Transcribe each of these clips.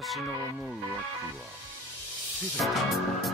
私の思う枠は。全て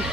Get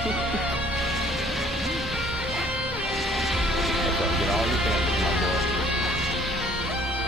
all your damage, my boy.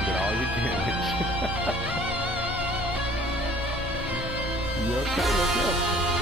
Get all your damage. yep, yep, yep.